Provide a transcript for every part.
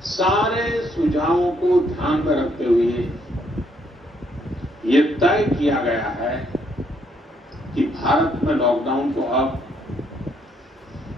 सारे सुझावों को ध्यान में रखते हुए यह तय किया गया है कि भारत में लॉकडाउन को अब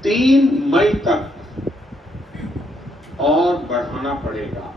तीन मई तक और बढ़ाना पड़ेगा।